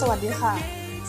สวัสดีค่ะ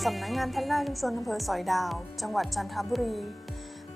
สำนักงานพัฒนาชุมชนอำเภอสอยดาว จังหวัดจันทบุรี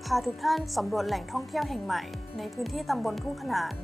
พาทุกท่านสำรวจแหล่งท่องเที่ยวแห่งใหม่ ในพื้นที่ตำบลทุ่งขนาน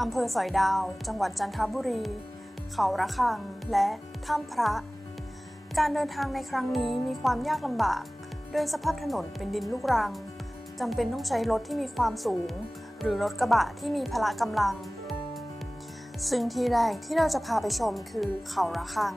อำเภอสอยดาว จังหวัดจันทบุรี เขาระฆัง และถ้ำพระ การเดินทางในครั้งนี้มีความยากลำบาก ด้วยสภาพถนนเป็นดินลูกรังจำเป็นต้องใช้รถที่มีความสูง หรือรถกระบะที่มีพละกำลัง ซึ่งที่แรกที่เราจะพาไปชมคือเขาระฆัง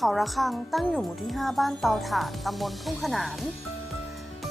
เขาระฆังตั้งอยู่หมู่ที่ 5 บ้านเตาถ่านตำบลทุ่งขนาน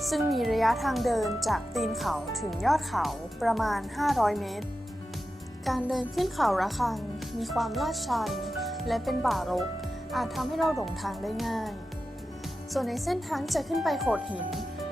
ซึ่งมีระยะทางเดินจากตีนเขาถึงยอดเขาประมาณ 500 เมตร การเดินขึ้นเขาระฆังมีความลาดชัน และเป็นบ่ารก อาจทำให้เราหลงทางได้ง่าย ส่วนในเส้นทางที่จะขึ้นไปโขดหิน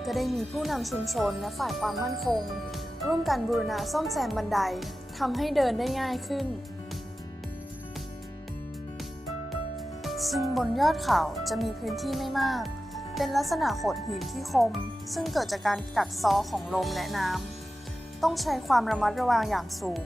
ก็ได้มีผู้นำชุมชนและฝ่ายความมั่นคง ร่วมกันบูรณาซ่อมแซมบันไดทำให้เดินได้ง่ายขึ้น ซึ่งบนยอดเขาจะมีพื้นที่ไม่มาก เป็นลักษณะโขดหินที่คม ซึ่งเกิดจากการกัดซอของลมและน้ำ ต้องใช้ความระมัดระวังอย่างสูง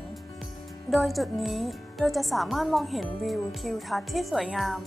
โดยจุดนี้เราจะสามารถมองเห็นวิวทิวทัศน์ที่สวยงาม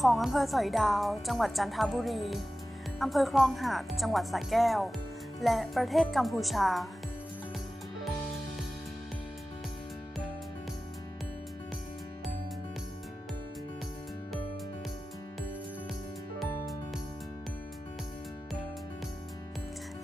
ของอำเภอสอยดาว จังหวัดจันทบุรีอำเภอคลองหาด จังหวัดสระแก้ว และประเทศกัมพูชา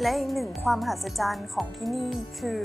และอีกหนึ่งความมหัศจรรย์ของที่นี่คือ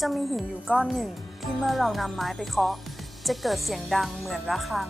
จะมีหินอยู่ก้อนหนึ่งที่เมื่อเรานำไม้ไปเคาะ จะเกิดเสียงดังเหมือนระฆัง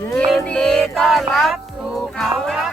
ยินดีต้อนรับสู่เขาละ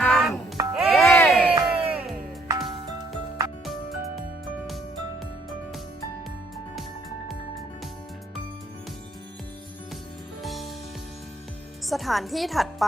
สถานที่ถัดไป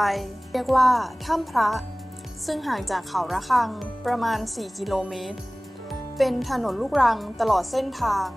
เรียกว่าถ้ำพระ ซึ่งห่างจากเขาระฆังประมาณ 4 กิโลเมตร เป็นถนนลูกรังตลอดเส้นทาง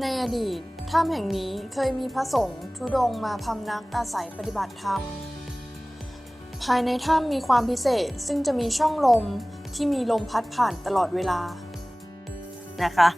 ในอดีตถ้ำแห่งนี้เคยมีพระสงฆ์ทุดงมาพำนักอาศัยปฏิบัติธรรม ภายในถ้ำมีความพิเศษซึ่งจะมีช่องลมที่มีลมพัดผ่านตลอดเวลานะคะ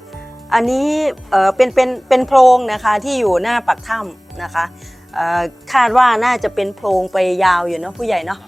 อันนี้เออเป็นเป็นเป็นโพรงนะคะที่อยู่หน้าปากถ้ำนะคะ เอ่อคาดว่าน่าจะเป็นโพรงไปยาวอยู่เนาะผู้ใหญ่เนาะ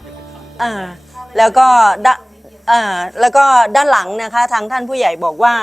อ่าแล้วก็ด้านอ่าแล้วก็ด้านหลังนะคะ ทางท่านผู้ใหญ่บอกว่า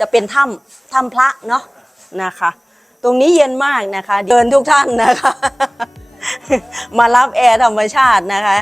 จะเป็นถ้ำถ้ำพระเนาะนะคะ ตรงนี้เย็นมากนะคะ เดินทุกท่านนะคะ มารับแอร์ธรรมชาตินะคะ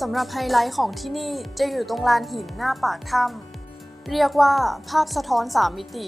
สำหรับไฮไลท์ของที่นี่จะอยู่ตรงลานหินหน้าปากถ้ำเรียกว่าภาพสะท้อน 3 มิติ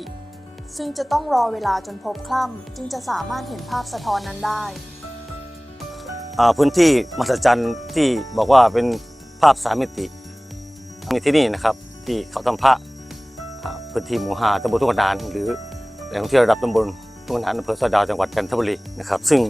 ซึ่งจะต้องรอเวลาจนพบคล่ำจึงจะสามารถเห็นภาพสะท้อนนั้นได้พื้นที่มหัศจรรย์ที่บอกว่าเป็นภาพสามมิติมีที่นี่นะครับที่เขาทำพระพื้นที่หมู่หาตำบลทุ่งกระดาน หรือแหล่งท่องเที่ยวระดับตำบลทุ่งกระดานอำเภอสะดาวจังหวัดจันทบุรีนะครับ ซึ่ง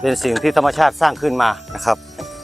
เป็นสิ่งที่ธรรมชาติสร้างขึ้นมานะครับ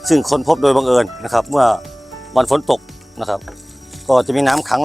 ซึ่งค้นพบโดยบังเอิญนะครับ เมื่อวันฝนตกนะครับ ก็จะมีน้ำขัง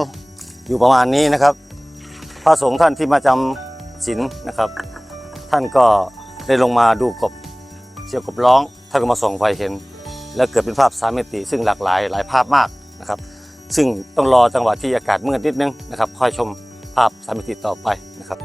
อยู่ประมาณนี้นะครับ พระสงฆ์ท่านที่มาจำศีลนะครับ ท่านก็ได้ลงมาดูกบเสียงกบร้อง ท่านก็มาส่องไฟเห็น แล้วเกิดเป็นภาพสามมิติ ซึ่งหลากหลายหลายภาพมากนะครับ ซึ่งต้องรอจังหวะที่อากาศมืดนิดนึงนะครับค่อยชมภาพสามมิติต่อไปนะครับ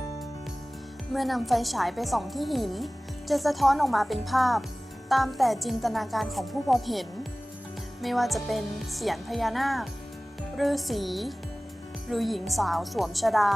เมื่อนำไฟฉายไปส่องที่หิน จะสะท้อนออกมาเป็นภาพ ตามแต่จินตนาการของผู้พบเห็น ไม่ว่าจะเป็นเสียนพญานาคฤาษีหรือหญิงสาวสวมชดา